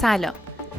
سلام.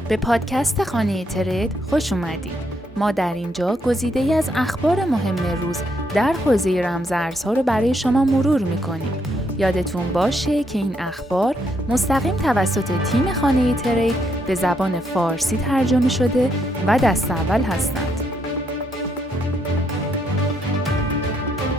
به پادکست خانه ترید خوش اومدید. ما در اینجا گزیده ای از اخبار مهم روز در حوزه رمزارزها رو برای شما مرور می‌کنیم. یادتون باشه که این اخبار مستقیم توسط تیم خانه ترید به زبان فارسی ترجمه شده و دست اول هستند.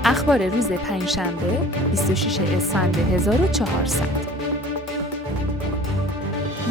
اخبار روز پنجشنبه 26 اسفند 1400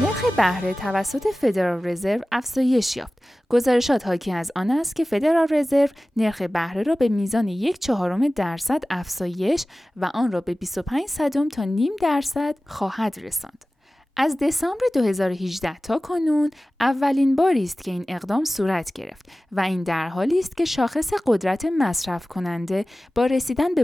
نرخ بهره توسط فدرال رزرو افزایش یافت. گزارشات حاکی از آن است که فدرال رزرو نرخ بهره را به میزان یک چهارم درصد افزایش و آن را به 25 صدم تا نیم درصد خواهد رساند. از دسامبر 2018 تا کنون اولین باری است که این اقدام صورت گرفت و این در حالی است که شاخص قدرت مصرف کننده با رسیدن به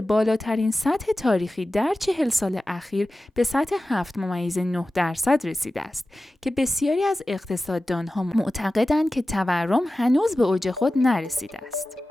بالاترین سطح تاریخی در چهل سال اخیر به سطح 7 ممیز 9 درصد رسیده است که بسیاری از اقتصاددانها معتقدند که تورم هنوز به اوج خود نرسیده است.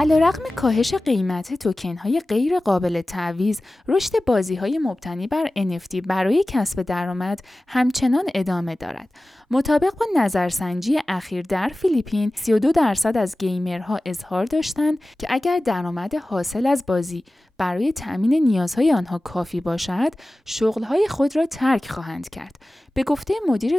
علیرغم کاهش قیمت توکن های غیر قابل تعویض، رشد بازی های مبتنی بر NFT برای کسب درآمد همچنان ادامه دارد. مطابق با نظرسنجی اخیر در فیلیپین، 32 درصد از گیمرها اظهار داشتند که اگر درآمد حاصل از بازی برای تأمین نیازهای آنها کافی باشد، شغلهای خود را ترک خواهند کرد. به گفته مدیر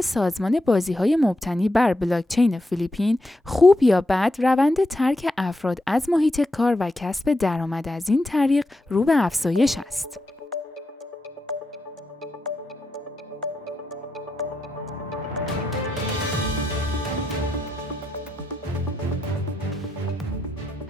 سازمان بازی های مبتنی بر بلاکچین فیلیپین، خوب یا بد روند ترک افراد از محیط کار و کسب درآمد از این طریق رو به افزایش است.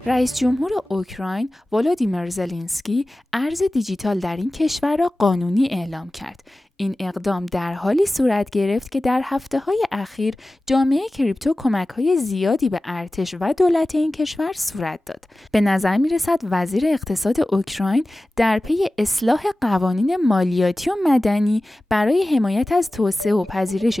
رئیس جمهور اوکراین ولادیمیر زلنسکی ارز دیجیتال در این کشور را قانونی اعلام کرد. این اقدام در حالی صورت گرفت که در هفته های اخیر جامعه کریپتو کمک های زیادی به ارتش و دولت این کشور صورت داد. به نظر می رسد وزیر اقتصاد اوکراین در پی اصلاح قوانین مالیاتی و مدنی برای حمایت از توسعه و پذیرش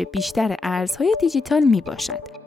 بیشتر ارزهای دیجیتال می باشد.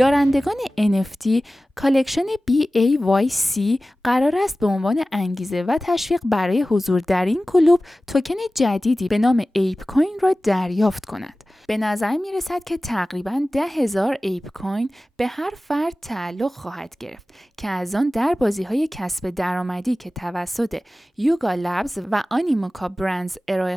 دارندگان NFT collection BAYC قرار است به عنوان انگیزه و تشویق برای حضور در این کلوب توکن جدیدی به نام ApeCoin را دریافت کنند. به نظر می رسد که تقریبا ده هزار ApeCoin به هر فرد تعلق خواهد گرفت که از آن در بازی های کسب درآمدی که توسط Yuga Labs و Animoca Brands ارائه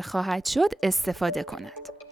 خواهد شد استفاده کنند.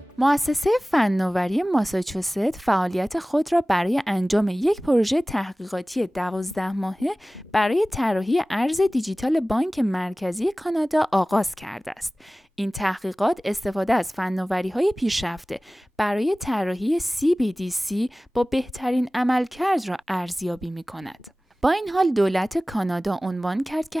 مؤسسه فناوری ماساچوست فعالیت خود را برای انجام یک پروژه تحقیقاتی دوازده ماهه برای طراحی ارز دیجیتال بانک مرکزی کانادا آغاز کرده است. این تحقیقات استفاده از فناوری های پیشرفته برای طراحی CBDC با بهترین عملکرد را ارزیابی می کند. با این حال دولت کانادا عنوان کرد که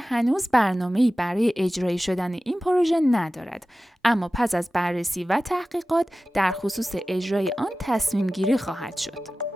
هنوز برنامه‌ای برای اجرایی شدن این پروژه ندارد اما پس از بررسی و تحقیقات در خصوص اجرای آن تصمیم گیری خواهد شد.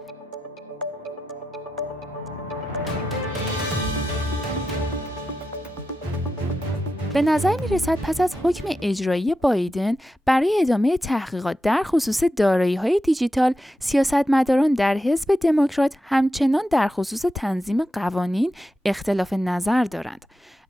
به نظر می رسد پس از حکم اجرایی بایدن برای ادامه تحقیقات در خصوص دارایی های دیجیتال سیاستمداران در حزب دموکرات همچنان در خصوص تنظیم قوانین اختلاف نظر دارند.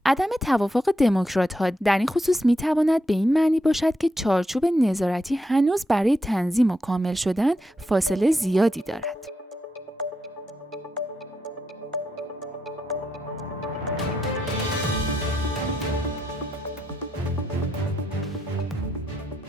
عدم توافق دموکرات ها در این خصوص می تواند به این معنی باشد که چارچوب نظارتی هنوز برای تنظیم و کامل شدن فاصله زیادی دارد.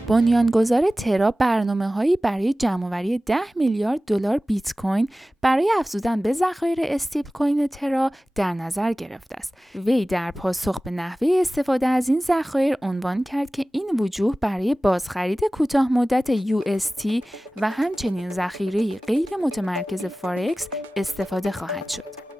بنیانگذار ترا برنامه هایی برای جمعآوری 10 میلیارد دلار بیت کوین برای افزودن به ذخایر استیپ کوین ترا در نظر گرفته است. وی در پاسخ به نحوه استفاده از این ذخایر عنوان کرد که این وجوه برای بازخرید کوتاه مدت UST و همچنین ذخیره غیر متمرکز فارکس استفاده خواهد شد.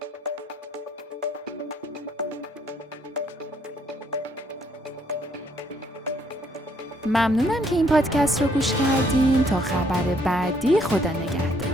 ممنونم که این پادکست رو گوش کردین. تا خبر بعدی خدا نگهدار.